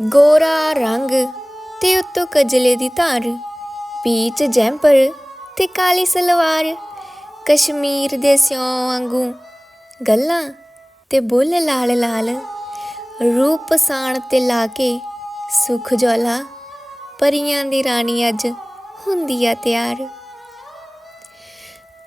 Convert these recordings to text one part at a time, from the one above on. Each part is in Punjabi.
ਗੋਰਾ ਰੰਗ ਤੇ ਉੱਤੋਂ ਕਜਲੇ ਦੀ ਧਾਰ, ਪੀਚ ਜੈਂਪਰ ਤੇ ਕਾਲੀ ਸਲਵਾਰ, ਕਸ਼ਮੀਰ ਦੇ ਸਿਉਂ ਵਾਂਗੂ ਗੱਲਾਂ ਤੇ ਬੁੱਲ ਲਾਲ ਲਾਲ, ਰੂਪ ਸਾਣ ਤੇ ਲਾ ਕੇ ਸੁਖ ਜੋਲਾ, ਪਰੀਆਂ ਦੀ ਰਾਣੀ ਅੱਜ ਹੁੰਦੀ ਆ ਤਿਆਰ।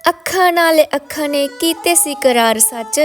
ਅੱਖਾਂ ਨਾਲ ਅੱਖਾਂ ਨੇ ਕੀਤੇ ਸੀ ਕਰਾਰ ਸੱਚ,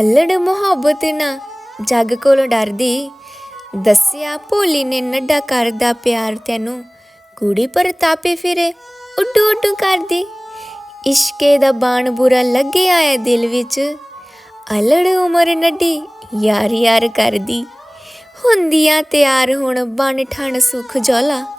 ਅਲੜ ਮੁਹੱਬਤ ਨਾ ਜੱਗ ਕੋਲੋਂ ਡਰਦੀ ਦੱਸਿਆ ਭੋਲੀ ਨੇ ਨੱਡਾ ਕਰਦਾ ਪਿਆਰ ਤੈਨੂੰ। ਕੁੜੀ ਪ੍ਰਤਾਪੇ ਫਿਰੇ, ਉੱਡੂ ਉੱਡੂ ਕਰਦੀ। ਇਸ਼ਕੇ ਦਾ ਬਾਣ ਬੁਰਾ ਲੱਗਿਆ ਹੈ ਦਿਲ ਵਿੱਚ। ਅਲੜ ਉਮਰ ਨੱਡੀ, ਯਾਰ ਯਾਰ ਕਰਦੀ। ਹੁੰਦੀਆਂ ਤਿਆਰ ਹੁਣ ਬਣ ਠਣ ਸੁਖ ਜੋਲਾ।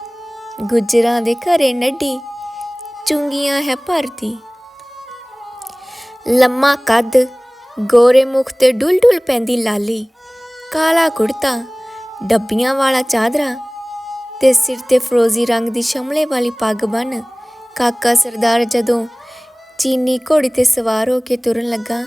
ਗੁਜਰਾਂ ਦੇ ਘਰੇ ਨੱਡੀ, ਚੁੰਗੀਆਂ ਹੈ ਭਰਦੀ। ਲੰਮਾ ਕੱਦ, ਗੋਰੇ ਮੁਖ ਤੇ ਡੁੱਲ ਡੁੱਲ ਪੈਂਦੀ ਲਾਲੀ। ਕਾਲਾ ਕੁੜਤਾ ਡੱਬੀਆਂ ਵਾਲਾ ਚਾਦਰਾ ਤੇ ਸਿਰ ਤੇ ਫਰੋਜ਼ੀ ਰੰਗ ਦੀ ਸ਼ਮਲੇ ਵਾਲੀ ਪੱਗ ਬੰਨ ਕਾਕਾ ਸਰਦਾਰ ਜਦੋਂ ਚੀਨੀ ਘੋੜੀ ਤੇ ਸਵਾਰ ਹੋ ਕੇ ਤੁਰਨ ਲੱਗਾ,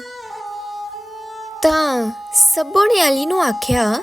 ਤਾਂ ਸੱਬੋ ਨੇ ਅਲੀ ਨੂੰ ਆਖਿਆ,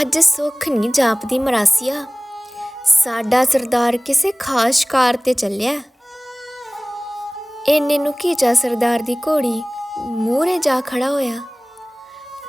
ਅੱਜ ਸੁੱਖ ਨਹੀਂ ਜਾਪਦੀ ਮਰਾਸੀਆ, ਸਾਡਾ ਸਰਦਾਰ ਕਿਸੇ ਖਾਸ ਕਾਰ ਤੇ ਚੱਲਿਆ। ਇੰਨੇ ਨੂੰ ਕੀਚਾ ਸਰਦਾਰ ਦੀ ਘੋੜੀ ਮੂਹਰੇ ਜਾ ਖੜਾ ਹੋਇਆ।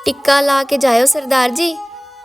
ਟਿੱਕਾ ਲਾ ਕੇ ਜਾਇਓ ਸਰਦਾਰ ਜੀ।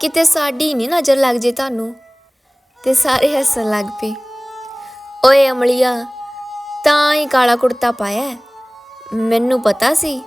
ਕਿਤੇ ਸਾਡੀ ਨਹੀਂ ਨਜ਼ਰ ਲੱਗ ਜੇ ਤੁਹਾਨੂੰ ਤੇ ਸਾਰੇ ਹੱਸਣ ਲੱਗ ਪਏ। ਓਏ ਅਮਲੀਆ, ਤਾਂ ਹੀ ਕਾਲਾ ਕੁੜਤਾ ਪਾਇਆ ਮੈਨੂੰ ਪਤਾ ਸੀ,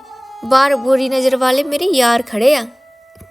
ਬਾਹਰ ਬੁਰੀ ਨਜ਼ਰ ਵਾਲੇ ਮੇਰੇ ਯਾਰ ਖੜੇ ਆ,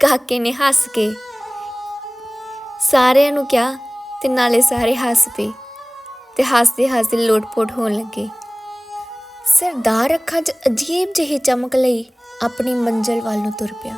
ਕਾਕੇ ਨੇ ਹੱਸ ਕੇ। ਸਾਰਿਆਂ ਨੂੰ ਕਿਹਾ ਤੇ ਨਾਲੇ ਸਾਰੇ ਹੱਸ ਪਏ ਤੇ ਹੱਸਦੇ ਹੱਸਦੇ ਲੋਟਪੋਟ ਹੋਣ ਲੱਗੇ। ਸਰਦਾਰ ਅੱਖਾਂ 'ਚ ਅਜੀਬ ਜਿਹੀ ਚਮਕ ਲਈ ਆਪਣੀ ਮੰਜ਼ਲ ਵੱਲ ਨੂੰ ਤੁਰ ਪਿਆ।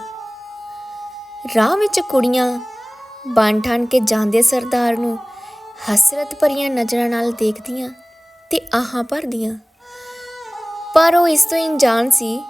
ਰਾਹ ਵਿੱਚ ਕੁੜੀਆਂ ਬਣ ਠਣ ਕੇ ਜਾਂਦੇ ਸਰਦਾਰ ਨੂੰ ਹਸਰਤ ਭਰੀਆਂ ਨਜ਼ਰਾਂ ਨਾਲ ਦੇਖਦੀਆਂ ਤੇ ਆਹਾਂ ਭਰਦੀਆਂ। ਪਰ ਉਹ ਇਸ ਤੋਂ ਅਣਜਾਣ ਸੀ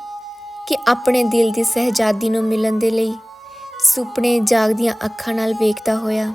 ਕਿ ਆਪਣੇ ਦਿਲ ਦੀ ਸਹਿਜਾਦੀ ਨੂੰ ਮਿਲਣ ਦੇ ਲਈ ਸੁਪਨੇ ਜਾਗਦੀਆਂ ਅੱਖਾਂ ਨਾਲ ਵੇਖਦਾ ਹੋਇਆ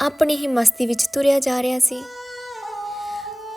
ਆਪਣੀ ਹੀ ਮਸਤੀ ਵਿੱਚ ਤੁਰਿਆ ਜਾ ਰਿਹਾ ਸੀ।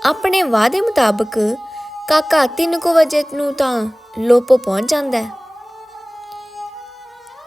ਆਪਣੇ ਵਾਅਦੇ ਮੁਤਾਬਕ ਕਾਕਾ 3:00 ਵਜੇ ਨੂੰ ਤਾਂ ਲੋਪੋ ਪਹੁੰਚ ਜਾਂਦਾ ਹੈ।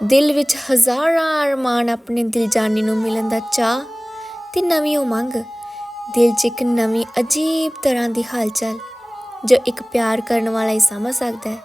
ਦਿਲ ਵਿੱਚ ਹਜ਼ਾਰਾਂ ਅਰਮਾਨ ਆਪਣੇ ਦਿਲ ਜਾਨੀ ਨੂੰ ਮਿਲਣ ਦਾ ਚਾਹ ਤੇ ਨਵੀਂ ਉਮੰਗ ਦਿਲ 'ਚ ਇੱਕ ਨਵੀਂ ਅਜੀਬ ਤਰ੍ਹਾਂ ਦੀ ਹਲਚਲ ਜੋ ਇੱਕ ਪਿਆਰ ਕਰਨ ਵਾਲਾ ਹੀ ਸਮਝ ਸਕਦਾ ਹੈ।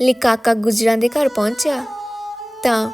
ਲਈ ਕਾਕਾ ਗੁਜਰਾਂ ਦੇ ਘਰ ਪਹੁੰਚਿਆ ਤਾਂ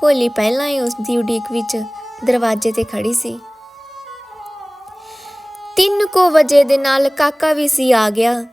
ਭੋਲੀ ਪਹਿਲਾਂ ਹੀ ਉਸ ਦੀ ਉਡੀਕ ਵਿੱਚ ਦਰਵਾਜ਼ੇ ਤੇ ਖੜੀ ਸੀ। ਤਿੰਨ ਕੋ ਵਜੇ ਦੇ ਨਾਲ ਕਾਕਾ ਵੀ ਸੀ ਆ ਗਿਆ।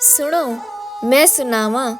ਸੁਣੋ, ਮੈਂ ਸੁਣਾਵਾਂ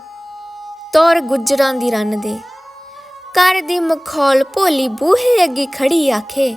ਤੌਰ ਗੁੱਜਰਾਂ ਦੀ ਰੰਨ ਦੇ। ਘਰ ਦੀ ਮਖੌਲ ਭੋਲੀ ਬੂਹੇ ਅੱਗੇ ਖੜੀ ਆਖੇ,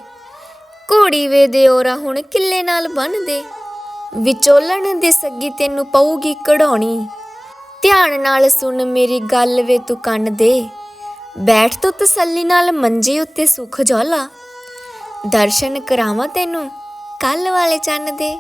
ਘੋੜੀ ਵੇ ਦੇ ਔਰਾ ਹੁਣ ਕਿੱਲੇ ਨਾਲ ਬੰਨ ਦੇ। ਵਿਚੋਲਣ ਦੇ ਸੱਗੀ ਤੈਨੂੰ ਪਊਗੀ ਕਢਾਉਣੀ। ਧਿਆਨ ਨਾਲ ਸੁਣ ਮੇਰੀ ਗੱਲ ਵੇ ਤੂੰ ਕੰਨ ਦੇ। ਬੈਠ ਤੂੰ ਤਸੱਲੀ ਨਾਲ ਮੰਜੇ ਉੱਤੇ ਸੁਖ ਜੋਲਾ। ਦਰਸ਼ਨ ਕਰਾਵਾਂ ਤੈਨੂੰ ਕੱਲ ਵਾਲੇ ਚੰਨ ਦੇ।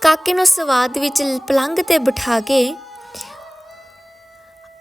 ਕਾਕੇ ਨੂੰ ਸਵਾਦ ਵਿੱਚ ਪਲੰਗ ਤੇ ਬਿਠਾ ਕੇ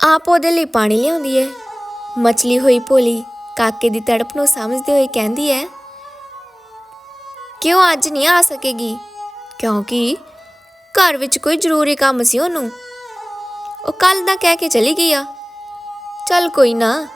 ਆਪ ਉਹਦੇ ਲਈ ਪਾਣੀ ਲਿਆਉਂਦੀ ਹੈ ਮਛਲੀ ਹੋਈ ਭੋਲੀ ਕਾਕੇ ਦੀ ਤੜਪ ਨੂੰ ਸਮਝਦੇ ਹੋਏ ਕਹਿੰਦੀ ਹੈ ਕਿ ਉਹ ਅੱਜ ਨਹੀਂ ਆ ਸਕੇਗੀ? ਕਿਉਂਕਿ ਘਰ ਵਿੱਚ ਕੋਈ ਜ਼ਰੂਰੀ ਕੰਮ ਸੀ ਉਹਨੂੰ। ਉਹ ਕੱਲ ਦਾ ਕਹਿ ਕੇ ਚਲੀ ਗਈ ਆ। ਚੱਲ ਕੋਈ ਨਾ,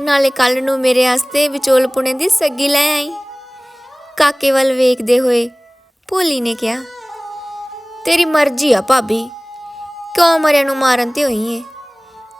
ਨਾਲੇ ਕੱਲ ਨੂੰ ਮੇਰੇ ਵਾਸਤੇ ਵਿਚੋਲ ਪੁਣੇ ਦੀ ਸੱਗੀ ਲੈ ਆਈ। ਕਾਕੇ ਵੱਲ ਵੇਖਦੇ ਹੋਏ ਭੋਲੀ ਨੇ ਕਿਹਾ, ਤੇਰੀ ਮਰਜ਼ੀ ਆ ਭਾਬੀ, ਕਿਉਂ ਮਰਿਆ ਨੂੰ ਮਾਰਨ ਤੇ ਹੋਈ ਏ?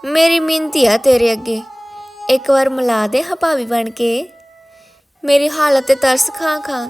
ਮੇਰੀ ਮਿਹਨਤੀ ਆ ਤੇਰੇ ਅੱਗੇ। ਇੱਕ ਵਾਰ ਮਿਲਾ ਦੇ ਹਾਂ ਭਾਬੀ ਬਣ ਕੇ। ਮੇਰੀ ਹਾਲਤ ਤੇ ਤਰਸ ਖਾਂ ਖਾਂ।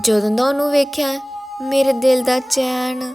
ਜਦੋਂ ਦਾ ਉਹਨੂੰ ਵੇਖਿਆ, ਮੇਰੇ ਦਿਲ ਦਾ ਚੈਨ,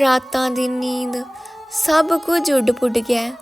ਰਾਤਾਂ ਦੀ ਨੀਂਦ, ਸਭ ਕੁਝ ਉੱਡ ਪੁੱਡ ਗਿਆ।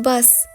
ਬਸ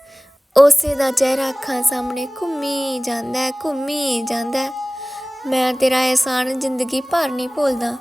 ਉਸੇ ਦਾ ਚਿਹਰਾ ਅੱਖਾਂ ਸਾਹਮਣੇ ਘੁੰਮੀ ਜਾਂਦਾ ਘੁੰਮੀ ਜਾਂਦਾ। ਮੈਂ ਤੇਰਾ ਇਹਸਾਨ ਜ਼ਿੰਦਗੀ ਭਰ ਨਹੀਂ ਭੁੱਲਦਾ।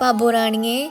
ਬਾਬੋ ਰਾਣੀਏ,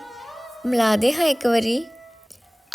ਮਿਲਾ ਦੇ ਹਾਂ ਇੱਕ ਵਾਰੀ।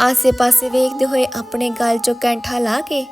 ਆਸੇ-ਪਾਸੇ ਵੇਖਦੇ ਹੋਏ ਆਪਣੇ ਗਲ ਚੋਂ ਕੈਂਠਾ ਲਾ ਕੇ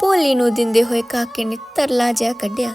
ਭੋਲੀ ਨੂੰ ਦਿੰਦੇ ਹੋਏ ਕਾਕੇ ਨੇ ਤਰਲਾ ਜਿਹਾ ਕੱਢਿਆ।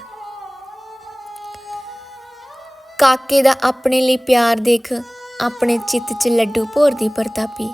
ਕਾਕੇ ਦਾ ਆਪਣੇ ਲਈ ਪਿਆਰ ਦੇਖ ਆਪਣੇ ਚਿੱਤ 'ਚ ਲੱਡੂ ਭੋਰਦੀ ਪ੍ਰਤਾਪੀ।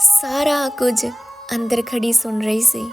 ਸਾਰਾ ਕੁਝ ਅੰਦਰ ਖੜੀ ਸੁਣ ਰਹੀ ਸੀ।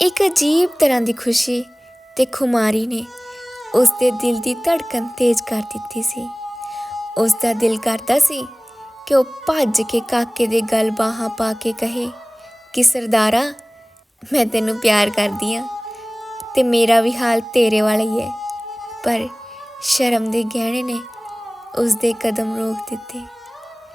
ਇੱਕ ਅਜੀਬ ਤਰ੍ਹਾਂ ਦੀ ਖੁਸ਼ੀ ਤੇ ਖੁਮਾਰੀ ਨੇ ਉਸ ਦੇ ਦਿਲ ਦੀ ਧੜਕਨ ਤੇਜ਼ ਕਰ ਦਿੱਤੀ ਸੀ। ਉਸ ਦਾ ਦਿਲ ਕਰਦਾ ਸੀ ਕਿ ਉਹ ਭੱਜ ਕੇ ਕਾਕੇ ਦੇ ਗਲ ਬਾਹਾਂ ਪਾ ਕੇ ਕਹੇ ਕਿ ਸਰਦਾਰਾ, ਮੈਂ ਤੈਨੂੰ ਪਿਆਰ ਕਰਦੀ ਆ ਤੇ ਮੇਰਾ ਵੀ ਹਾਲ ਤੇਰੇ ਵਾਲਾ ਹੀ ਹੈ। ਪਰ ਸ਼ਰਮ ਦੇ ਗਹਿਣੇ ਨੇ ਉਸ ਦੇ ਕਦਮ ਰੋਕ ਦਿੱਤੇ।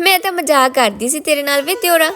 ਮੈਂ ਤਾਂ ਮਜ਼ਾਕ ਕਰਦੀ ਸੀ ਤੇਰੇ ਨਾਲ ਵੇ ਤਿਉਰਾ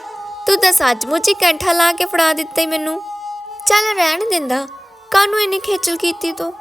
ਤੂੰ ਤਾਂ ਸੱਚਮੁੱਚ ਹੀ ਕੈਂਠਾ ਲਾ ਕੇ ਫੜਾ ਦਿੱਤਾ ਮੈਨੂੰ। ਚੱਲ ਰਹਿਣ ਦਿੰਦਾ ਕਾਨੂੰ ਇੰਨੀ ਖੇਚਲ ਕੀਤੀ ਤੂੰ?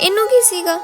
ਇਹਨੂੰ ਕੀ ਸੀਗਾ?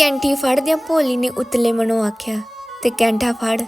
ਕੈਂਠੀ ਫੜਦਿਆਂ ਭੋਲੀ ਨੇ ਉਤਲੇ ਮਨੋਂ ਆਖਿਆ, ਤੇ ਕੈਂਠਾ ਫੜ,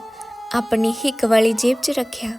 ਆਪਣੀ ਹਿੱਕ ਵਾਲੀ ਜੇਬ 'ਚ ਰੱਖਿਆ।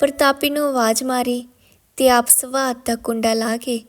ਪ੍ਰਤਾਪੀ ਨੂੰ ਆਵਾਜ਼ ਮਾਰੀ ਤੇ ਆਪ ਸਵਾਤ ਦਾ ਕੁੰਡਾ ਲਾ ਕੇ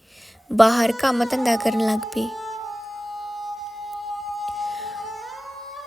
ਬਾਹਰ ਕੰਮ ਧੰਦਾ ਕਰਨ ਲੱਗ ਪਈ।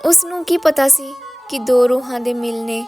ਉਸ ਨੂੰ ਕੀ ਪਤਾ ਸੀ ਕਿ ਦੋ ਰੂਹਾਂ ਦੇ ਮਿਲ ਨੇ,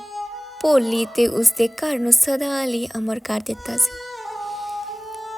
ਭੋਲੀ ਤੇ ਉਸ ਦੇ ਘਰ ਨੂੰ ਸਦਾ ਲਈ ਅਮਰ ਕਰ ਦਿੱਤਾ ਸੀ।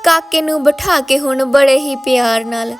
ਕਾਕੇ ਨੂੰ ਬਿਠਾ ਕੇ ਹੁਣ ਬੜੇ ਹੀ ਪਿਆਰ ਨਾਲ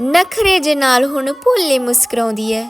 ਨਖਰੇ ਜੇ ਨਾਲ ਹੁਣ ਭੋਲੇ ਮੁਸਕਰਾਉਂਦੀ ਐ।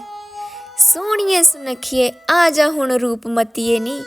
ਸੋਹਣੀਏ ਸੁਨੱਖੀਏ, ਆ ਜਾ ਹੁਣ ਰੂਪਮਤੀਏ ਨੀ।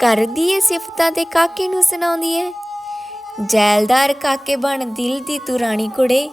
ਕਰਦੀ ਏ ਸਿਫਤਾਂ ਤੇ ਕਾਕੇ ਨੂੰ ਸੁਣਾਉਂਦੀ ਐ। ਜੈਲਦਾਰ ਕਾਕੇ ਬਣ ਦਿਲ ਦੀ ਤੂੰ ਰਾਣੀ ਕੁੜੇ।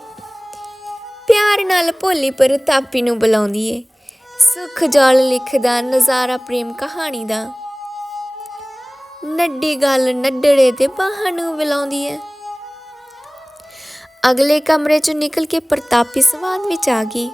ਪਿਆਰ ਨਾਲ ਭੋਲੀ ਪਰ ਤਾਪੀ ਨੂੰ ਬੁਲਾਉਂਦੀ ਏ। ਸੁਖ ਜਾਲ ਲਿਖਦਾ, ਨਜ਼ਾਰਾ ਪ੍ਰੇਮ ਕਹਾਣੀ ਦਾ। ਨੱਡੀ ਗੱਲ ਨੱਡੜੇ ਤੇ ਬਾਹਾਂ ਨੂੰ ਬੁਲਾਉਂਦੀ ਏ ਅਗਲੇ ਕਮਰੇ ਚੋਂ ਨਿਕਲ ਕੇ ਪ੍ਰਤਾਪੀ ਸਵਾਦ ਵਿੱਚ ਆ ਗਈ।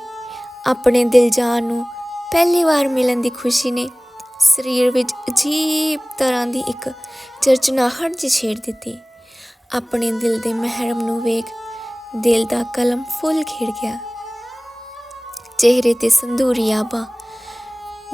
ਆਪਣੇ ਦਿਲਜਾਨ ਨੂੰ ਪਹਿਲੀ ਵਾਰ ਮਿਲਣ ਦੀ ਖੁਸ਼ੀ ਨੇ ਸਰੀਰ ਵਿੱਚ ਅਜੀਬ ਤਰ੍ਹਾਂ ਦੀ ਇੱਕ ਚਰਚਨਾਹਟ ਜਿਹੀ ਛੇੜ ਦਿੱਤੀ। ਆਪਣੇ ਦਿਲ ਦੇ ਮਹਿਰਮ ਨੂੰ ਵੇਖ ਦਿਲ ਦਾ ਕਲਮ ਫੁੱਲ ਖਿੜ ਗਿਆ। ਚਿਹਰੇ ਤੇ ਸੰਧੂਰੀ ਆਬਾ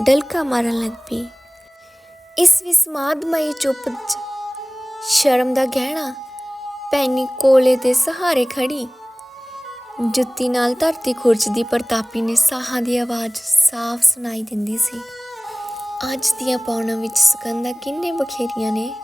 ਡਲਕਾ ਮਾਰਨ ਲੱਗ ਪਈ। ਇਸ ਵਿਸਮਾਦਮਈ ਚੁੱਪ 'ਚ ਸ਼ਰਮ ਦਾ ਗਹਿਣਾ ਪੈਨੀ ਕੋਲੇ ਦੇ ਸਹਾਰੇ ਖੜੀ। ਜੁੱਤੀ ਨਾਲ ਧਰਤੀ ਖੁਰਚਦੀ ਪ੍ਰਤਾਪੀ ਨੇ ਸਾਹਾਂ ਦੀ ਆਵਾਜ਼ ਸਾਫ਼ ਸੁਣਾਈ ਦਿੰਦੀ ਸੀ। ਅੱਜ ਦੀਆਂ ਪੌਣਾਂ ਵਿੱਚ ਸੁਗੰਧਾ ਕਿੰਨੇ ਬਖੇਰੀਆਂ ਨੇ।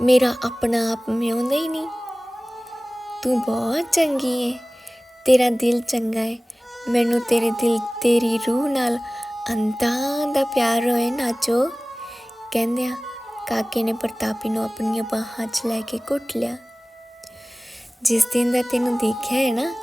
ਮੇਰਾ ਆਪਣਾ ਆਪ ਮਿਉਂਦਾ ਹੀ ਨਹੀਂ। ਤੂੰ ਬਹੁਤ ਚੰਗੀ ਏ। ਤੇਰਾ ਦਿਲ ਚੰਗਾ ਏ। ਮੈਨੂੰ ਤੇਰੇ ਦਿਲ, ਤੇਰੀ ਰੂਹ ਨਾਲ ਅੰਤਾਂ ਦਾ ਪਿਆਰ ਹੋਏ, ਨਾਚੋ। ਕਹਿੰਦਿਆਂ ਕਾਕੇ ਨੇ ਪ੍ਰਤਾਪੀ ਨੂੰ ਆਪਣੀਆਂ ਬਾਹਾਂ 'ਚ ਲੈ ਕੇ ਘੁੱਟ ਲਿਆ। ਜਿਸ ਦਿਨ ਦਾ ਤੈਨੂੰ ਦੇਖਿਆ ਹੈ ਨਾ,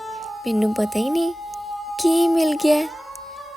ਮੈਨੂੰ ਪਤਾ ਹੀ ਨਹੀਂ ਕੀ ਮਿਲ ਗਿਆ।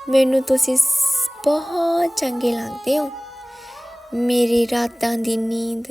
ਮੈਨੂੰ ਤੁਸੀਂ ਬਹੁਤ ਚੰਗੇ ਲੱਗਦੇ ਹੋ। ਮੇਰੀ ਰਾਤਾਂ ਦੀ ਨੀਂਦ,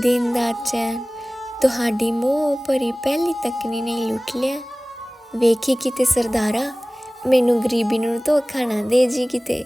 ਦਿਨ ਦਾ ਚੈਨ, ਤੁਹਾਡੀ ਮੋਹ ਭਰੀ ਪਹਿਲੀ ਤੱਕਨੀ ਨੇ ਲੁੱਟ ਲਿਆ। ਵੇਖੀ ਕਿਤੇ ਸਰਦਾਰਾ, ਮੈਨੂੰ ਗਰੀਬੀ ਨੂੰ ਧੋਖਾ ਨਾ ਦੇ ਜੀ ਕਿਤੇ।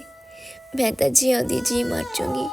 ਮੈਂ ਤਾਂ ਜਿਉਂਦੀ ਜੀ ਮਰ ਜਾਊਂਗੀ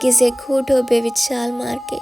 ਕਿਸੇ ਖੂਹ ਟੋਬੇ ਵਿੱਚ ਛਾਲ ਮਾਰ ਕੇ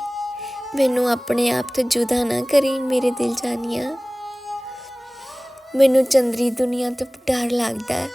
ਮੈਨੂੰ ਆਪਣੇ ਆਪ ਤੋਂ ਜੁਦਾ ਨਾ ਕਰੀ ਮੇਰੇ ਦਿਲ ਜਾਨੀਆਂ। ਮੈਨੂੰ ਚੰਦਰੀ ਦੁਨੀਆ ਤੋਂ ਡਰ ਲੱਗਦਾ ਹੈ।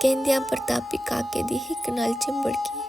ਕਹਿੰਦਿਆਂ ਪ੍ਰਤਾਪੀ ਕਾਕੇ ਦੀ ਹਿੱਕ ਨਾਲ ਚਿੰਬੜ ਗਈ।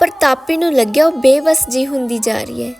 ਪ੍ਰਤਾਪੀ ਨੂੰ ਲੱਗਿਆ ਉਹ ਬੇਵਸ ਜੀ ਹੁੰਦੀ ਜਾ ਰਹੀ ਹੈ।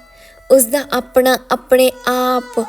ਉਸ ਦਾ ਆਪਣਾ ਆਪਣੇ ਆਪ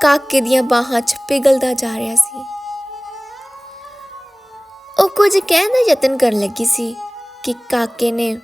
ਕਾਕੇ ਦੀਆਂ ਬਾਹਾਂ 'ਚ ਪਿਘਲਦਾ ਜਾ ਰਿਹਾ ਸੀ। ਉਹ ਕੁਝ ਕਹਿਣ ਦਾ ਯਤਨ ਕਰਨ ਲੱਗੀ ਸੀ ਕਿ ਕਾਕੇ ਨੇ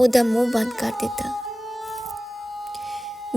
ਉਹਦਾ ਮੂੰਹ ਬੰਦ ਕਰ ਦਿੱਤਾ।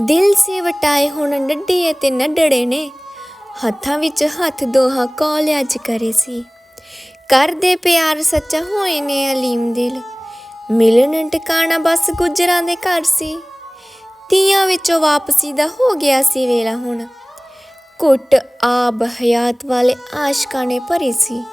ਦਿਲ ਸੇ ਵਟਾਏ ਹੁਣ ਨੱਡੇ ਤੇ ਨੱਡੜੇ ਨੇ। ਹੱਥਾਂ ਵਿੱਚ ਹੱਥ ਦੋਹਾ ਕੋਲ ਅੱਜ ਕਰੇ ਸੀ। ਕਰਦੇ ਪਿਆਰ ਸੱਚਾ ਹੋਏ ਨੇ ਅਲੀਮ ਦਿਲ। ਮਿਲਣ ਟਿਕਾਣਾ ਬਸ ਗੁਜਰਾਂ ਦੇ ਘਰ ਸੀ। ਤੀਆਂ ਵਿੱਚੋਂ ਵਾਪਸੀ ਦਾ ਹੋ ਗਿਆ ਸੀ ਵੇਲਾ ਹੁਣ। ਘੁੱਟ ਆਬ ਹਯਾਤ ਵਾਲੇ ਆਸ਼ਕਾਂ ਨੇ ਭਰੇ ਸੀ।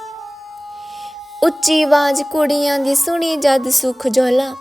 ਉੱਚੀ ਆਵਾਜ਼ ਕੁੜੀਆਂ ਦੀ ਸੁਣੀ ਜਦ ਸੁਖ ਜੋਲਾ।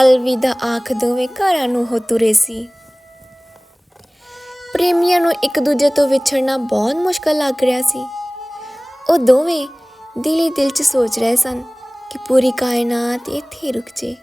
ਅਲਵਿਦਾ ਆਖ ਦੋਵੇਂ ਘਰਾਂ ਨੂੰ ਹੋ ਤੁਰੇ ਸੀ। ਪ੍ਰੇਮੀਆਂ ਨੂੰ ਇੱਕ ਦੂਜੇ ਤੋਂ ਵਿਛੜਨਾ ਬਹੁਤ ਮੁਸ਼ਕਲ ਲੱਗ ਰਿਹਾ ਸੀ। ਉਹ ਦੋਵੇਂ ਦਿਲ ਹੀ ਦਿਲ 'ਚ ਸੋਚ ਰਹੇ ਸਨ ਕਿ ਪੂਰੀ ਕਾਇਨਾਤ ਇੱਥੇ ਰੁਕ ਜੇ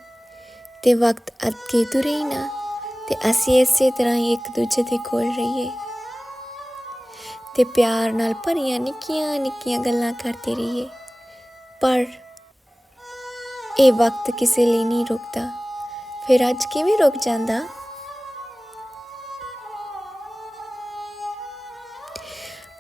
ਤੇ ਵਕਤ ਅੱਗੇ ਤੁਰੇ ਹੀ ਨਾ ਤੇ ਅਸੀਂ ਇਸੇ ਤਰ੍ਹਾਂ ਹੀ ਇੱਕ ਦੂਜੇ ਦੇ ਕੋਲ ਰਹੀਏ। ਤੇ ਪਿਆਰ ਨਾਲ ਭਰੀਆਂ ਨਿੱਕੀਆਂ ਨਿੱਕੀਆਂ ਗੱਲਾਂ ਕਰਦੇ ਰਹੀਏ। ਪਰ ਇਹ ਵਕਤ ਕਿਸੇ ਲਈ ਨਹੀਂ ਰੁਕਦਾ। ਫਿਰ ਅੱਜ ਕਿਵੇਂ ਰੁਕ ਜਾਂਦਾ?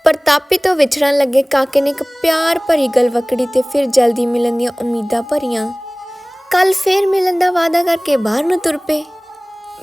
ਪ੍ਰਤਾਪੀ ਤੋਂ ਵਿਛੜਨ ਲੱਗੇ ਕਾਕੇ ਨੇ ਇੱਕ ਪਿਆਰ ਭਰੀ ਗਲਵਕੜੀ ਤੇ ਫਿਰ ਜਲਦੀ ਮਿਲਣ ਦੀਆਂ ਉਮੀਦਾਂ ਭਰੀਆਂ। ਕੱਲ ਫੇਰ ਮਿਲਣ ਦਾ ਵਾਅਦਾ ਕਰਕੇ ਬਾਹਰ ਨੂੰ ਤੁਰ ਪਏ।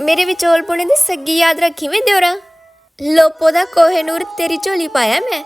ਮੇਰੇ ਵਿਚੋਲ ਪੁਣੇ ਦੀ ਸੱਗੀ ਯਾਦ ਰੱਖੀ ਵੇ ਦਿਉਰਾ ਲੋਪੋ ਦਾ ਕੋਹੇ ਨੂਰ ਤੇਰੀ ਝੋਲੀ ਪਾਇਆ ਮੈਂ।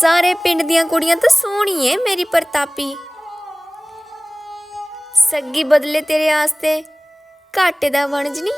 ਸਾਰੇ ਪਿੰਡ ਦੀਆਂ ਕੁੜੀਆਂ ਤਾਂ ਸੋਹਣੀ ਏ ਮੇਰੀ ਪ੍ਰਤਾਪੀ। ਸੱਗੀ ਬਦਲੇ ਤੇਰੇ ਆਸਤੇ ਘਾਟੇ ਦਾ ਵਣਜ ਨਹੀਂ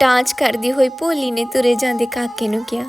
ਟਾਂਚ ਕਰਦੀ ਹੋਈ ਭੋਲੀ ਨੇ ਤੁਰੇ ਜਾਂਦੇ ਕਾਕੇ ਨੂੰ ਕਿਹਾ।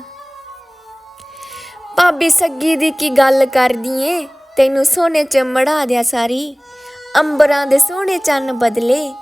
ਭਾਬੀ ਸੱਗੀ ਦੀ ਕੀ ਗੱਲ ਕਰਦੀ ਏ? ਤੈਨੂੰ ਸੋਨੇ ਚ ਮੜਾ ਦਿਆ ਸਾਰੀ। ਅੰਬਰਾਂ ਦੇ ਸੋਹਣੇ ਚੰਨ ਬਦਲੇ।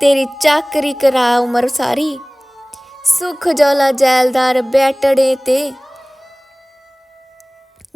ਤੇਰੀ ਚਾਕਰੀ ਕਰਾ ਉਮਰ ਸਾਰੀ। ਸੁਖ ਜੋਲਾ ਜੈਲਦਾਰ ਬੈਟੜੇ ਤੇ।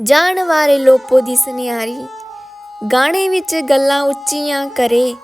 ਜਾਣ ਵਾਲੇ ਲੋਪੋ ਦੀ ਸੁਨਿਆਰੀ। ਗਾਣੇ ਵਿੱਚ ਗੱਲਾਂ ਉੱਚੀਆਂ ਕਰੇ,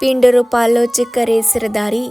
ਪਿੰਡ ਰੋਪਾਲੋ ਚ ਕਰੇ ਸਰਦਾਰੀ।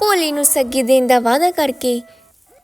ਭੋਲੀ ਨੂੰ ਸੱਗੀ ਦੇਣ ਦਾ ਵਾਅਦਾ ਕਰਕੇ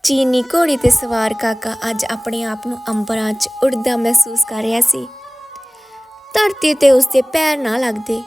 ਚੀਨੀ ਘੋੜੀ ਤੇ ਸਵਾਰ ਕਾਕਾ ਅੱਜ ਆਪਣੇ ਆਪ ਨੂੰ ਅੰਬਰਾਂ 'ਚ ਉੜਦਾ ਮਹਿਸੂਸ ਕਰ ਰਿਹਾ ਸੀ। ਧਰਤੀ ਤੇ ਉਸਦੇ ਪੈਰ ਨਾ ਲੱਗਦੇ,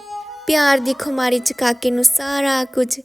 ਪਿਆਰ ਦੀ ਖੁਮਾਰੀ 'ਚ ਕਾਕੇ ਨੂੰ ਸਾਰਾ ਕੁਝ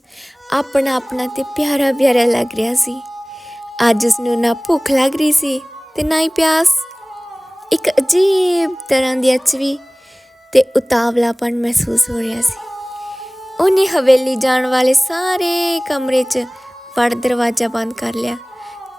ਆਪਣਾ ਆਪਣਾ ਤੇ ਪਿਆਰਾ ਪਿਆਰਾ ਲੱਗ ਰਿਹਾ ਸੀ। ਅੱਜ ਉਸਨੂੰ ਨਾ ਭੁੱਖ ਲੱਗ ਰਹੀ ਸੀ ਤੇ ਨਾ ਹੀ ਪਿਆਸ ਇੱਕ ਅਜੀਬ ਤਰ੍ਹਾਂ ਦੀ ਅਚਵੀ ਤੇ ਉਤਾਵਲਾਪਨ ਮਹਿਸੂਸ ਹੋ ਰਿਹਾ ਸੀ। ਉਹਨੇ ਹਵੇਲੀ ਜਾਣ ਵਾਲੇ ਸਾਰੇ ਕਮਰੇ 'ਚ ਵੜ ਦਰਵਾਜ਼ਾ ਬੰਦ ਕਰ ਲਿਆ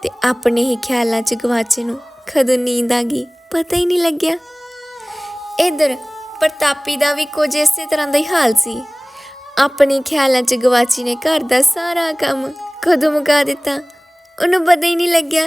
ਤੇ ਆਪਣੇ ਹੀ ਖਿਆਲਾਂ 'ਚ ਗਵਾਚੇ ਨੂੰ ਖਦੋਂ ਨੀਂਦ ਆ ਗਈ, ਪਤਾ ਹੀ ਨਹੀਂ ਲੱਗਿਆ। ਇਧਰ ਪ੍ਰਤਾਪੀ ਦਾ ਵੀ ਕੁਝ ਇਸੇ ਤਰ੍ਹਾਂ ਦਾ ਹੀ ਹਾਲ ਸੀ। ਆਪਣੇ ਖਿਆਲਾਂ 'ਚ ਗਵਾਚੀ ਨੇ ਘਰ ਦਾ ਸਾਰਾ ਕੰਮ ਕਦੋਂ ਮੁਕਾ ਦਿੱਤਾ, ਉਹਨੂੰ ਪਤਾ ਹੀ ਨਹੀਂ ਲੱਗਿਆ।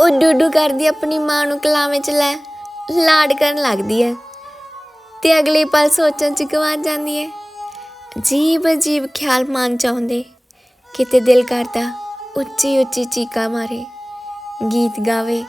ਉਹ ਡੂਡੂ ਕਰਦੀ ਆਪਣੀ ਮਾਂ ਨੂੰ ਕਲਾਵੇਂ 'ਚ ਲੈ, ਲਾਡ ਕਰਨ ਲੱਗਦੀ ਹੈ ਤੇ ਅਗਲੇ ਪਲ ਸੋਚਣ 'ਚ ਗਵਾ ਜਾਂਦੀ ਹੈ ਅਜੀਬ ਅਜੀਬ ਖਿਆਲ ਮਨ ਚ ਆਉਂਦੇ। ਕਿਤੇ ਦਿਲ ਕਰਦਾ ਉੱਚੀ ਉੱਚੀ ਚੀਕਾ ਮਾਰੇ, ਗੀਤ ਗਾਵੇ।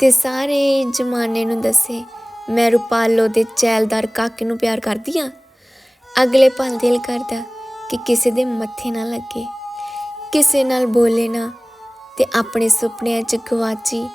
ਤੇ ਸਾਰੇ ਜਮਾਨੇ ਨੂੰ ਦੱਸੇ, ਮੈਂ ਰੁਪਾਲੋ ਦੇ ਚੈਲਦਾਰ ਕਾਕੇ ਨੂੰ ਪਿਆਰ ਕਰਦੀ ਆ। ਅਗਲੇ ਪਲ ਦਿਲ ਕਰਦਾ ਕਿ ਕਿਸੇ ਦੇ ਮੱਥੇ ਨਾ ਲੱਗੇ, ਕਿਸੇ ਨਾਲ ਬੋਲੇ ਨਾ। ਤੇ ਆਪਣੇ ਸੁਪਨਿਆਂ 'ਚ ਗਵਾਚੀ,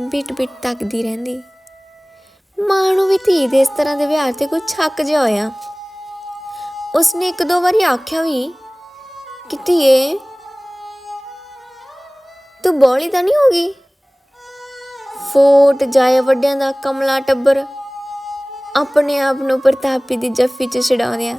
ਬਿਟ ਬਿਟ ਤੱਕਦੀ ਰਹਿੰਦੀ। ਮਾਂ ਨੂੰ ਵੀ ਧੀ ਦੇ ਇਸ ਤਰ੍ਹਾਂ ਦੇ ਵਿਹਾਰ ਤੇ ਕੋਈ ਛੱਕ ਜਿਹਾ ਹੋਇਆ। ਉਸਨੇ ਇੱਕ ਦੋ ਵਾਰੀ ਆਖਿਆ ਵੀ, ਕਿ ਧੀਏ, ਤੂੰ ਬੋਲੀ ਤਾਂ ਨਹੀਂ ਹੋਗੀ? ਫੋਟ ਜਾਏ ਵੱਡਿਆਂ ਦਾ ਕਮਲਾ ਟੱਬਰ, ਆਪਣੇ ਆਪ ਨੂੰ ਪ੍ਰਤਾਪੀ ਦੀ ਜੱਫੀ ਚ ਛਡਾਉਂਦਿਆਂ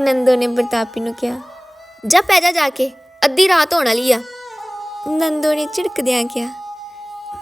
ਨੰਦੋ ਨੇ ਪ੍ਰਤਾਪੀ ਨੂੰ ਕਿਹਾ, ਜਾ ਪੈ ਜਾ ਜਾ ਕੇ, ਅੱਧੀ ਰਾਤ ਹੋਣ ਵਾਲੀ ਆ। ਨੰਦੋ ਨੇ ਝਿੜਕਦਿਆਂ ਕਿਹਾ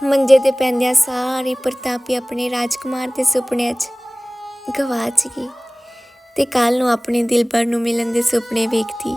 ਮੰਜੇ ਤੇ ਪੈਂਦਿਆਂ ਸਾਰੀ ਪ੍ਰਤਾਪੀ ਆਪਣੇ ਰਾਜਕੁਮਾਰ ਦੇ ਸੁਪਨਿਆਂ 'ਚ ਗਵਾਚ ਗਈ ਤੇ ਕੱਲ ਨੂੰ ਆਪਣੇ ਦਿਲਬਰ ਨੂੰ ਮਿਲਣ ਦੇ ਸੁਪਨੇ ਵੇਖਦੀ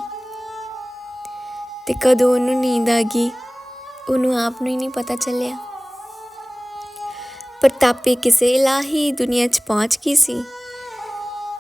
ਤੇ ਕਦੋਂ ਉਹਨੂੰ ਨੀਂਦ ਆ ਗਈ ਉਹਨੂੰ ਆਪ ਨੂੰ ਹੀ ਨਹੀਂ ਪਤਾ ਚੱਲਿਆ ਪ੍ਰਤਾਪੀ ਕਿਸੇ ਇਲਾਹੀ ਦੁਨੀਆ 'ਚ ਪਹੁੰਚ ਗਈ ਸੀ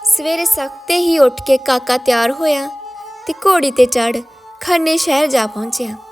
ਸਵੇਰੇ ਸਖਤੇ ਹੀ ਉੱਠ ਕੇ ਕਾਕਾ ਤਿਆਰ ਹੋਇਆ ਤੇ ਘੋੜੀ ਤੇ ਚੜ ਖੰਨੇ ਸ਼ਹਿਰ ਜਾ ਪਹੁੰਚਿਆ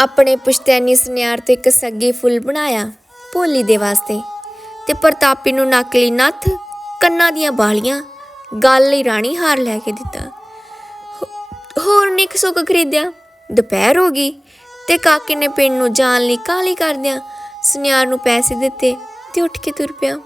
ਆਪਣੇ ਪੁਸ਼ਤੈਨੀ ਸੁਨਿਆਰ ਤੇ ਇੱਕ ਸੱਗੀ ਫੁੱਲ ਬਣਾਇਆ ਭੋਲੀ ਦੇ ਵਾਸਤੇ ਤੇ ਪ੍ਰਤਾਪੀ ਨੂੰ ਨਕਲੀ ਨੱਥ, ਕੰਨਾਂ ਦੀਆਂ ਬਾਲੀਆਂ, ਗੱਲ ਲਈ ਰਾਣੀ ਹਾਰ ਲੈ ਕੇ ਦਿੱਤਾ। ਹੋ- ਹੋਰ ਨਿਕ ਸੁੱਕ ਖਰੀਦਿਆ, ਦੁਪਹਿਰ ਹੋ ਗਈ ਤੇ ਕਾਕੇ ਨੇ ਪਿੰਡ ਨੂੰ ਜਾਣ ਲਈ ਕਾਲੀ ਕਰਦਿਆਂ ਸੁਨਿਆਰ ਨੂੰ ਪੈਸੇ ਦਿੱਤੇ ਤੇ ਉੱਠ ਕੇ ਤੁਰ ਪਿਆ।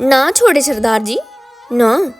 ਨਾ ਛੋੜੇ ਸਰਦਾਰ ਜੀ, ਨਾ।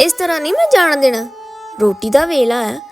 ਇਸ ਤਰ੍ਹਾਂ ਨਹੀਂ ਮੈਂ ਜਾਣ ਦੇਣਾ। ਰੋਟੀ ਦਾ ਵੇਲਾ ਹੈ।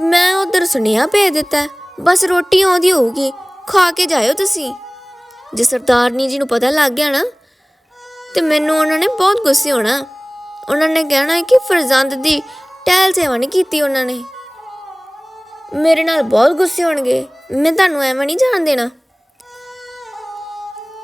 ਮੈਂ ਉਧਰ ਸੁਨੇਹਾ ਭੇਜ ਦਿੱਤਾ ਹੈ। ਬਸ ਰੋਟੀ ਆਉਂਦੀ ਹੋਊਗੀ। ਖਾ ਕੇ ਜਾਇਓ ਤੁਸੀਂ। ਜੇ ਸਰਦਾਰਨੀ ਜੀ ਨੂੰ ਪਤਾ ਲੱਗ ਗਿਆ ਨਾ ਤੇ ਮੈਨੂੰ ਉਹਨਾਂ ਨੇ ਬਹੁਤ ਗੁੱਸੇ ਹੋਣਾ। ਉਹਨਾਂ ਨੇ ਕਹਿਣਾ ਕਿ ਫਰਜ਼ੰਦ ਦੀ ਟਹਿਲ ਸੇਵਾ ਨਹੀਂ ਕੀਤੀ ਉਹਨਾਂ ਨੇ। ਮੇਰੇ ਨਾਲ ਬਹੁਤ ਗੁੱਸੇ ਹੋਣਗੇ। ਮੈਂ ਤੁਹਾਨੂੰ ਐਵੇਂ ਨਹੀਂ ਜਾਣ ਦੇਣਾ।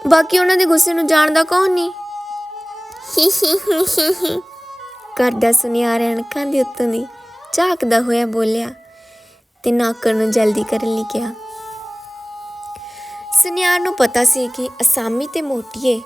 ਬਾਕੀ ਉਹਨਾਂ ਦੇ ਗੁੱਸੇ ਨੂੰ ਜਾਣਦਾ ਕੌਣ ਨਹੀਂ ਕਰਦਾ ਸੁਨਿਆਰ ਅਣਕਾਂ ਦੀ ਉੱਤੋਂ ਦੀ ਝਾਕਦਾ ਹੋਇਆ ਬੋਲਿਆ ਤੇ ਨੌਕਰ ਨੂੰ ਜਲਦੀ ਕਰਨ ਲਈ ਕਿਹਾ। ਸੁਨਿਆਰ ਨੂੰ ਪਤਾ ਸੀ ਕਿ ਅਸਾਮੀ ਤੇ ਮੋਟੀਏ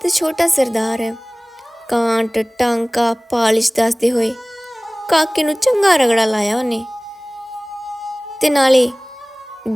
ਤੇ ਛੋਟਾ ਸਰਦਾਰ ਹੈ। ਕਾਂਟ, ਟਾਂਕਾ, ਪਾਲਿਸ਼ ਦੱਸਦੇ ਹੋਏ ਕਾਕੇ ਨੂੰ ਚੰਗਾ ਰਗੜਾ ਲਾਇਆ ਉਹਨੇ। ਤੇ ਨਾਲੇ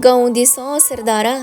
ਗਾਉਂ ਦੀ ਸੌ ਸਰਦਾਰਾ,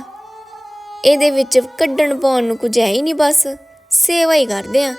ਇਹਦੇ ਵਿੱਚ ਕੱਢਣ ਪਾਉਣ ਨੂੰ ਕੁਝ ਹੈ ਹੀ ਨਹੀਂ, ਬਸ ਸੇਵਾ ਹੀ ਕਰਦੇ ਆ।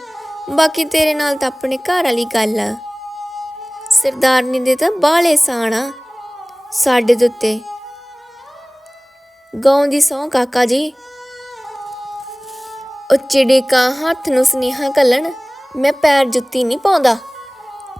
ਬਾਕੀ ਤੇਰੇ ਨਾਲ ਤਾਂ ਆਪਣੇ ਘਰ ਵਾਲੀ ਗੱਲ ਆ। ਸਰਦਾਰਨੀ ਦੇ ਤਾਂ ਬਾਲੇ ਸਾਣਾ ਸਾਡੇ ਦੇ ਉੱਤੇ। ਗਾਉਂ ਦੀ ਸੌ ਕਾਕਾ ਜੀ। ਉਹ ਚਿੜੀਕਾ ਹੱਥ ਨੂੰ ਸੁਨੇਹਾ ਕੱਲਣ ਮੈਂ ਪੈਰ ਜੁੱਤੀ ਨਹੀਂ ਪਾਉਂਦਾ।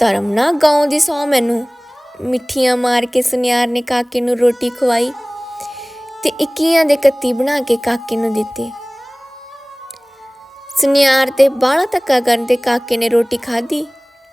ਧਰਮ ਨਾ ਗਾਉਂ ਦੀ ਸੌ ਮੈਨੂੰ। ਮਿੱਠੀਆਂ ਮਾਰ ਕੇ ਸੁਨਿਆਰ ਨੇ ਕਾਕੇ ਨੂੰ ਰੋਟੀ ਖਵਾਈ ਤੇ ਇੱਕੀਆਂ ਦੇ ਕੱਤੀ ਬਣਾ ਕੇ ਕਾਕੇ ਨੂੰ ਦਿੱਤੇ। ਸੁਨਿਆਰ ਤੇ ਬਾਹਲਾ ਧੱਕਾ ਕਰਨ ਤੇ ਕਾਕੇ ਨੇ ਰੋਟੀ ਖਾਧੀ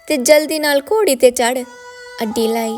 ਤੇ ਜਲਦੀ ਨਾਲ ਘੋੜੀ ਤੇ ਚੜ ਅੱਡੀ ਲਾਈ।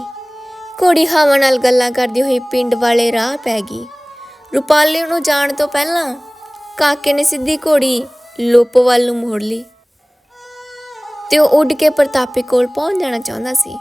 ਘੋੜੀ ਹਵਾ ਨਾਲ ਗੱਲਾਂ ਕਰਦੀ ਹੋਈ ਪਿੰਡ ਵਾਲੇ ਰਾਹ ਪੈ ਗਈ। ਰੁਪਾਲੇ ਨੂੰ ਜਾਣ ਤੋਂ ਪਹਿਲਾਂ ਕਾਕੇ ਨੇ ਸਿੱਧੀ ਘੋੜੀ ਲੋਪ ਵੱਲ ਨੂੰ ਮੋੜ ਲਈ ਤੇ ਉਹ ਉੱਡ ਕੇ ਪ੍ਰਤਾਪੀ ਕੋਲ ਪਹੁੰਚ ਜਾਣਾ ਚਾਹੁੰਦਾ ਸੀ।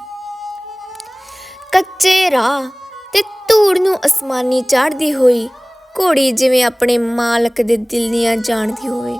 ਕੱਚੇ ਰਾਹ ਤੇ ਧੂੜ ਨੂੰ ਅਸਮਾਨੀ ਚੜ੍ਹਦੀ ਹੋਈ ਘੋੜੀ ਜਿਵੇਂ ਆਪਣੇ ਮਾਲਕ ਦੇ ਦਿਲ ਦੀਆਂ ਜਾਣਦੀ ਹੋਵੇ।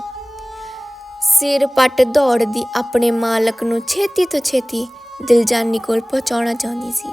ਸਿਰ ਪੱਟ ਦੌੜਦੀ ਆਪਣੇ ਮਾਲਕ ਨੂੰ ਛੇਤੀ ਤੋਂ ਛੇਤੀ ਦਿਲਜਾਨੀ ਕੋਲ ਪਹੁੰਚਾਉਣਾ ਚਾਹੁੰਦੀ ਸੀ।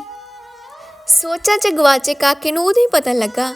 ਸੋਚਾਂ ਚ ਗਵਾਚੇ ਕਾਕੇ ਨੂੰ ਉਦੋਂ ਹੀ ਪਤਾ ਲੱਗਾ,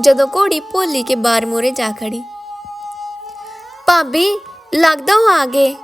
ਜਦੋਂ ਘੋੜੀ ਭੋਲੀ ਕੇ ਬਾਰ ਮੂਹਰੇ ਜਾ ਖੜੀ। ਭਾਬੀ, ਲੱਗਦਾ ਉਹ ਆ ਗਏ?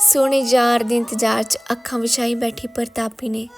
ਸੋਹਣੇ ਯਾਰ ਦੇ ਇੰਤਜ਼ਾਰ 'ਚ ਅੱਖਾਂ ਵਿਛਾਈ ਬੈਠੀ ਪ੍ਰਤਾਪੀ ਨੇ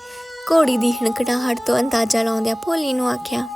ਘੋੜੀ ਦੀ ਹਣਕੜਾਹਟ ਤੋਂ ਅੰਦਾਜ਼ਾ ਲਾਉਂਦਿਆਂ ਭੋਲੀ ਨੂੰ ਆਖਿਆ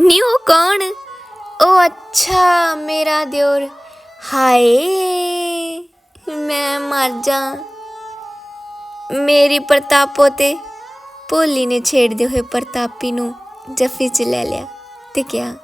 ਨੀ ਉਹ ਕੌਣ? ਉਹ ਅੱਛਾ, ਮੇਰਾ ਦਿਓਰ। ਹਾਏ, ਮੈਂ ਮਰ ਜਾ। ਮੇਰੀ ਪ੍ਰਤਾਪੋ ਤੇ ਭੋਲੀ ਨੇ ਛੇੜਦੇ ਹੋਏ ਪ੍ਰਤਾਪੀ ਨੂੰ ਜੱਫੀ 'ਚ ਲੈ ਲਿਆ ਤੇ ਕਿਹਾ,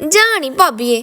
ਜਾਣੀ ਭਾਬੀਏ,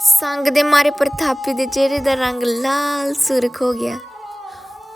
ਸੰਗ ਦੇ ਮਾਰੇ ਪ੍ਰਤਾਪੀ ਦੇ ਚਿਹਰੇ ਦਾ ਰੰਗ ਲਾਲ ਸੁਰਖ ਹੋ ਗਿਆ।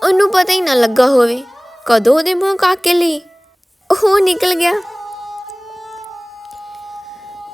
ਉਹਨੂੰ ਪਤਾ ਹੀ ਨਾ ਲੱਗਾ ਹੋਵੇ ਕਦੋਂ ਉਹਦੇ ਮੂੰਹ ਕਾਕੇ ਲਈ ਉਹ ਨਿਕਲ ਗਿਆ।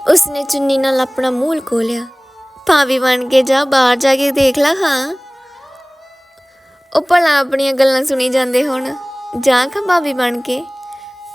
ਉਸਨੇ ਚੁੰਨੀ ਨਾਲ ਆਪਣਾ ਮੂਲ ਖੋਲਿਆ ਭਾਵੇਂ ਬਣ ਕੇ ਜਾ ਬਾਹਰ ਜਾ ਕੇ ਦੇਖ ਲਾ, ਹਾਂ। ਉਹ ਭਲਾ ਆਪਣੀਆਂ ਗੱਲਾਂ ਸੁਣੀ ਜਾਂਦੇ ਹੋਣ। ਜਾਂ ਖਾ ਭਾਵੇਂ ਬਣ ਕੇ।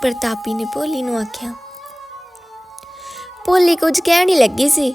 ਪ੍ਰਤਾਪੀ ਨੇ ਭੋਲੀ ਨੂੰ ਆਖਿਆ, ਭੋਲੀ ਕੁਝ ਕਹਿਣ ਹੀ ਲੱਗੀ ਸੀ।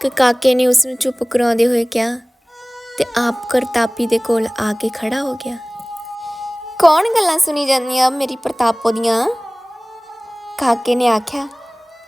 ਕਿ ਕਾਕੇ ਨੇ ਉਸ ਨੂੰ ਚੁੱਪ ਕਰਾਉਂਦੇ ਹੋਏ ਕਿਹਾ, ਤੇ ਆਪ ਕਰਤਾਪੀ ਦੇ ਕੋਲ ਆ ਕੇ ਖੜਾ ਹੋ ਗਿਆ। ਕੌਣ ਗੱਲਾਂ ਸੁਣੀ ਜਾਂਦੀਆਂ ਮੇਰੀ ਪ੍ਰਤਾਪੋ ਦੀਆਂ? ਕਾਕੇ ਨੇ ਆਖਿਆ,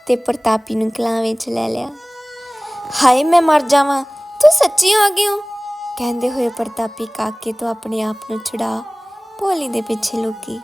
ਤੇ ਪ੍ਰਤਾਪੀ ਨੂੰ ਕਲਾਂ ਵਿੱਚ ਲੈ ਲਿਆ, ਹਾਏ ਮੈਂ ਮਰ ਜਾਵਾਂ, ਤੂੰ ਸੱਚੀ ਆ ਗਈ ਹੋ ਕਹਿੰਦੇ ਹੋਏ ਪ੍ਰਤਾਪੀ ਕਾਕੇ ਤੋਂ ਆਪਣੇ ਆਪ ਨੂੰ ਛੁਡਾ, ਭੋਲੀ ਦੇ ਪਿੱਛੇ ਲੁਕੀ।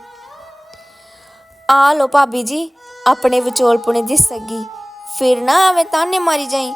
ਆ ਲੋ ਭਾਬੀ ਜੀ, ਆਪਣੇ ਵਿਚੋਲਪੁਣੇ ਦੀ ਸੱਗੀ ਫਿਰ ਨਾ ਆਵੇ ਤਾਨੇ ਮਾਰੀ ਜਾਈ।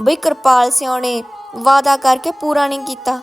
ਬਈ ਕਿਰਪਾਲ ਸਿਉ ਨੇ ਵਾਦਾ ਕਰਕੇ ਪੂਰਾ ਨਹੀਂ ਕੀਤਾ।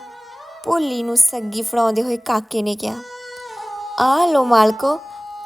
ਭੋਲੀ ਨੂੰ ਸੱਗੀ ਫੜਾਉਂਦੇ ਹੋਏ ਕਾਕੇ ਨੇ ਕਿਹਾ, ਆ ਲੋ ਮਾਲਕੋ,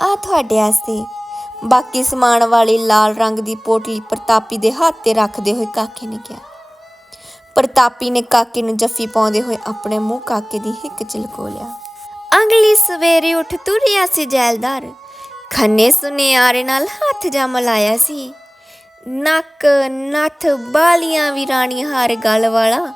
ਆ ਤੁਹਾਡੇ ਵਾਸਤੇ ਬਾਕੀ ਸਮਾਨ ਵਾਲੀ ਲਾਲ ਰੰਗ ਦੀ ਪੋਟਲੀ ਪ੍ਰਤਾਪੀ ਦੇ ਹੱਥ ਤੇ ਰੱਖਦੇ ਹੋਏ ਕਾਕੇ ਨੇ ਕਿਹਾ ਪ੍ਰਤਾਪੀ ਨੇ ਕਾਕੇ ਨੂੰ ਜੱਫੀ ਪਾਉਂਦੇ ਹੋਏ ਆਪਣੇ ਮੂੰਹ ਕਾਕੇ ਦੀ ਹਿੱਕ ਚ ਲਕੋ ਲਿਆ। ਅਗਲੀ ਸਵੇਰੇ ਉੱਠ ਤੁਰਿਆ ਸੀ ਜੈਲਦਾਰ। ਖੰਨੇ ਸੁਨਿਆਰੇ ਨਾਲ ਹੱਥ ਜਾ ਮਲਾਇਆ ਸੀ। ਨੱਕ ਨੱਥ ਬਾਲੀਆਂ ਵੀ ਰਾਣੀ ਹਾਰ ਗਲ ਵਾਲਾ।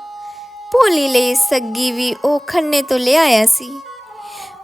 ਭੋਲੀ ਲਈ ਸੱਗੀ ਵੀ ਉਹ ਖੰਨੇ ਤੋਂ ਲਿਆਇਆ ਸੀ।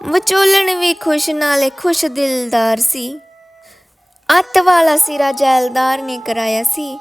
ਵਿਚੋਲਣ ਵੀ ਖੁਸ਼, ਨਾਲੇ ਖੁਸ਼ ਦਿਲਦਾਰ ਸੀ। ਅੱਤ ਵਾਲਾ ਸਿਰਾ ਜੈਲਦਾਰ ਨੇ ਕਰਾਇਆ ਸੀ।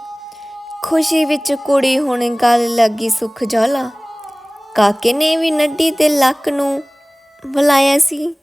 ਖੁਸ਼ੀ ਵਿੱਚ ਕੁੜੀ ਹੁਣ ਗੱਲ ਲੱਗੀ ਸੁਖ ਜੋਲਾ। ਕਾਕੇ ਨੇ ਵੀ ਨੱਡੀ ਤੇ ਲੱਕ ਨੂੰ ਬੁਲਾਇਆ ਸੀ।